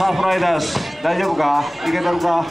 さあフライダース大丈夫か？いけてるか？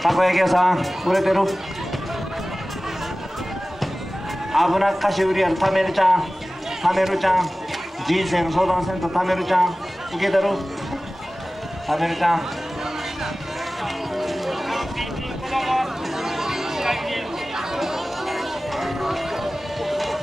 たこ焼き屋さん売れてる？危なっかし売りやるためるちゃん。ためるちゃん。人生の相談センターためるちゃん。いけてる？ためるちゃん。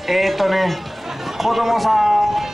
えー、っとね子供さん。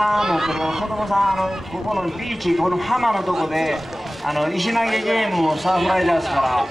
子供さんのこの子供さんあのここのビーチこの浜のとこであの石投げゲームをサーフライダーズから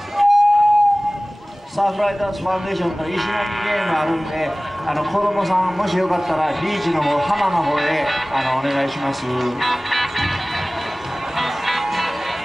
Surfrider's Foundation から石投げゲームあるんであの子供さんもしよかったらビーチの方浜の方へあのお願いします。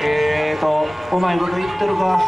えーとうまいこと言ってるか？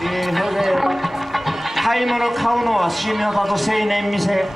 えー、それで買い物買うのは新潟と青年店。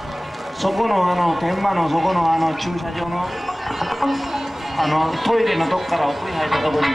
そこのあの天満のそこのあの駐車場のあのトイレのとこから奥に入ったところに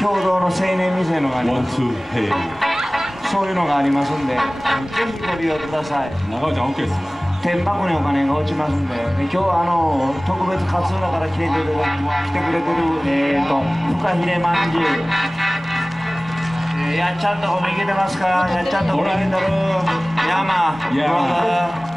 共同の青年店のがあります。そういうのがありますんでぜひご利用ください。長尾ちゃん OK です天箱にお金が落ちますんでで今日はあの特別勝浦から来てくれてる来てくれてるえーとフカヒレまんじゅう。えーやっちゃんとこもいけてますか？やっちゃんとこもいけてる？山山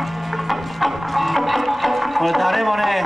これ誰もね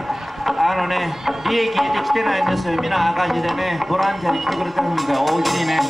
あのね利益得てきてないんですよみんな赤字でねボランティアに来てくれてるんでおうちにね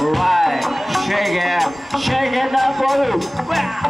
Right shake it shake it up for you Wow.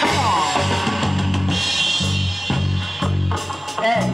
Come on Hey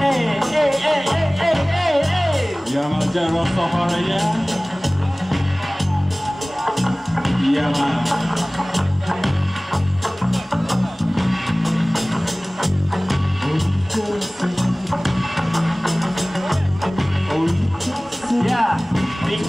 hey hey hey hey hey hey hey 山じゃラスタフ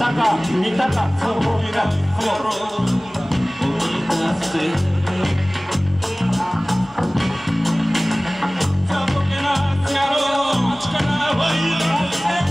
たか見たかそう見た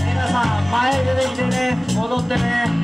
皆さん前出てきてね戻ってね。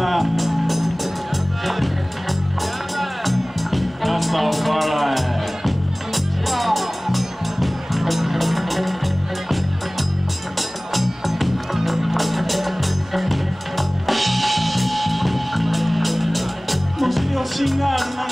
山ラスタファラヤもし良心があるなら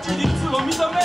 事実を認め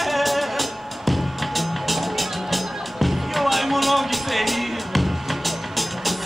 弱い者を犠牲に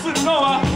するのは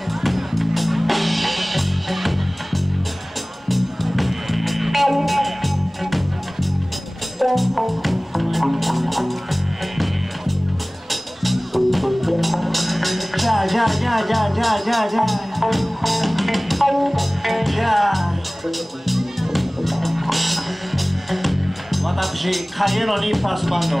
j'ai you not even face maintenant.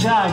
Ja.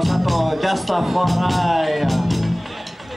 osato Rastafari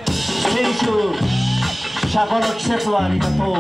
先週シャバの季節はありがとう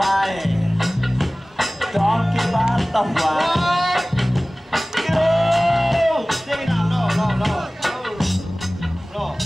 butterfly. Talk butterfly. Yo! Take it out. No, no, no. No.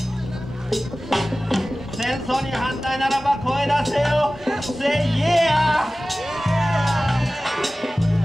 戦争に反対ならば声出せよ Say yeah!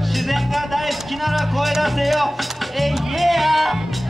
自然が大好きなら声出せよ Hey yeah!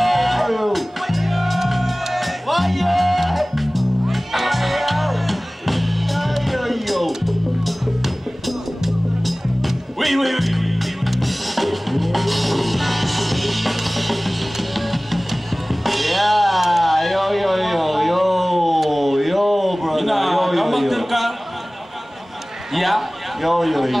いや？よいよいや。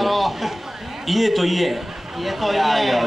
家と家。家と家いよ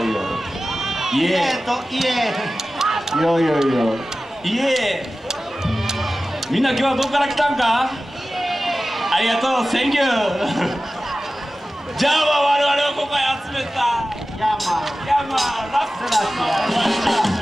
家。と家いやいや。家。みんな今日はどこから来たんか？ありがとう。Thank you じゃあ我々はここへ集めた。ヤマヤマラッセラッセ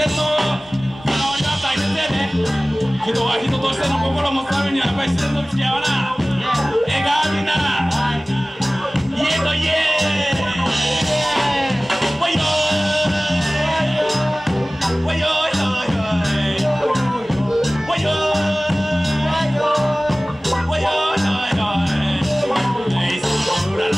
伝のったね人は人としての心もつためにはやっぱり自然と付き合わな笑顔になら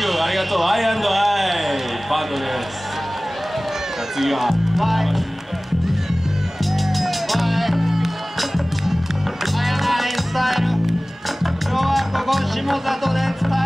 リオありがとう。I&I バンドです。じゃあ次は。Bye. Bye. 今日はここ下里で伝え。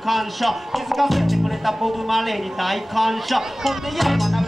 感謝。気づかせてくれたボブ・マレーに大感謝。や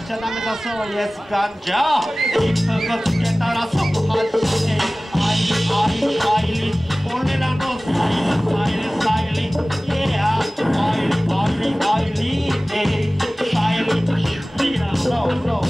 ちゃダメだそう。イエスガンジャー一がつけたらしてアイリアイリ俺らのスタイルスタイルスタイアイリアイリアイリスタイーーローロー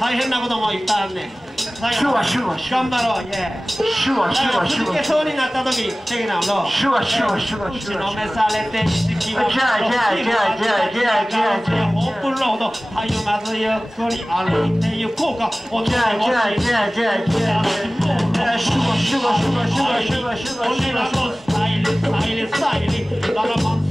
大変なこともいっぱいあるね主は主は主頑張ろうイエーイ主は主は主はそうになった時手になろう主は主は主は主はのめされて指摘をじゃあじゃあじゃあじゃあじゃあじゃあじゃあオープンロードたゆまずゆっくり歩いて行こうかおじゃあじゃあじゃあじゃあじゃあ主は主は主は主は主は主は主はスタイルスタイルスタイルララマン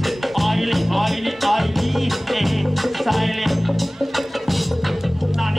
スアイリアイリアイリ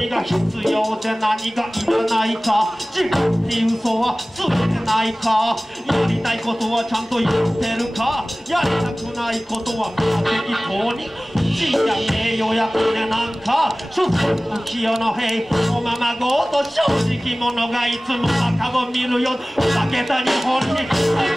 何が必要で何がいらないか。自分に嘘はついてないか。やりたいことはちゃんと言ってるか。やりたくないことは適当に。地や名誉や金なんか。所詮浮世の兵おままごと正直者がいつも中を見るよ。ふざけた日本に。天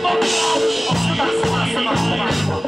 国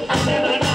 あ、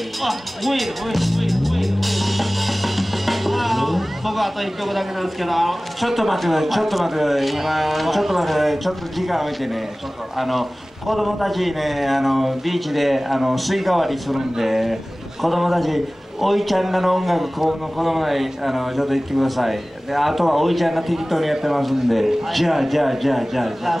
と1曲だけなんですけど、ちょっと待ってくださいちょっと待ってください今ちょっと待ってくださいちょっと時間置いてねちょっとあの子供たちねあのビーチであのスイカ割りするんで子供たちおいちゃんらの音楽この子供にあのちょっと言ってください。であとはおいちゃんが適当にやってますんでじゃあじゃあじゃあじゃあじゃ。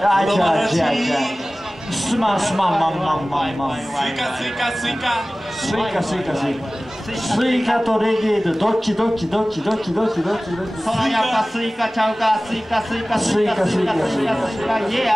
あ。あじゃあじゃあじゃあ。すまんすまんまんまんまんまん。スイカスイカスイカ。スイカスイカスイカスイカとレゲエとどっちどっちどっちどっちどっちどっちどっちそらやっぱスイカちゃうか、スイカ、スイカ、スイカ、スイカ、スイカ、スイカ、イ、エ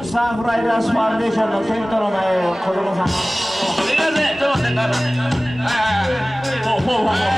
ーサンフライダースファンデーションのテントの前を子供さんすいませんちょっと待ってはいはいはいほうほうほうほうほう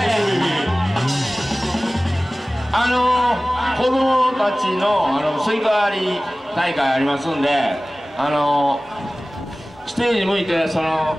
あの子供たちのあのスイカ割り大会ありますんであのステージ向いてその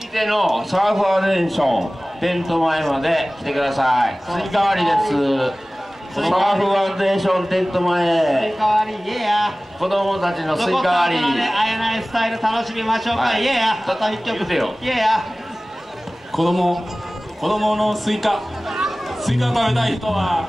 右手のサーファーデーションテント前まで来てください。スイカ割りです。サーファーデーションテントスイ前カ割り、イエー子供たちのスイカ割り大人で会えないスタイル楽しみましょうか、はい。イエーあと1曲言うてよイエー子供子供のスイカ。スイカ食べたい人は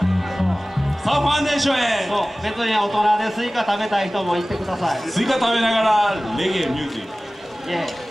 ファンデーションへ。そう別に大人でスイカ食べたい人も言ってください。スイカ食べながらレゲエミュージック。イエー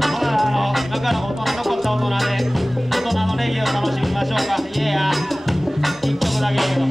ほらあの今から大人残った大人で大人のレゲエを楽しみましょうか。イエー。や1曲だけやけど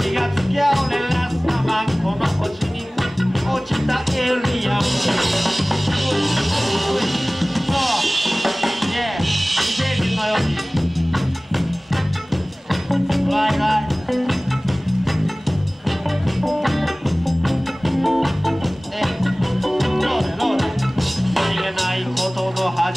気がつきゃ俺ラスタマンこの星に落ちたエリ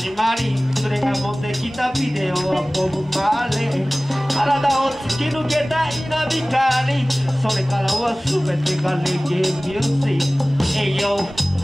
の始まりそれが持ってきたビデオはボブ・マーレ体を突き抜けた稲光。それからは全てがレゲエミュージック。栄養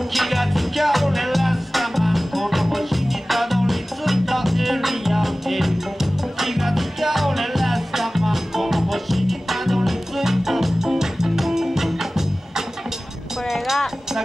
気が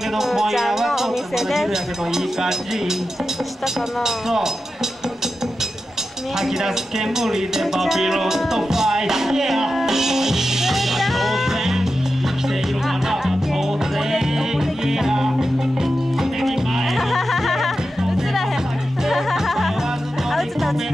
ちょっと昼やけどいい感じしたかなそう吐き出す煙でバビロンとファイト Yeah 当然生きているなら当然 Yeah 手に前映らへんあ映った映った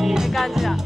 いい感じだ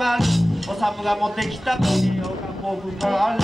ばるおさむが持ってきたビデオが僕がある。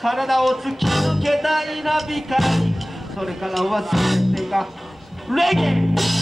体を突き抜けた稲光それからは全てがレゲエ。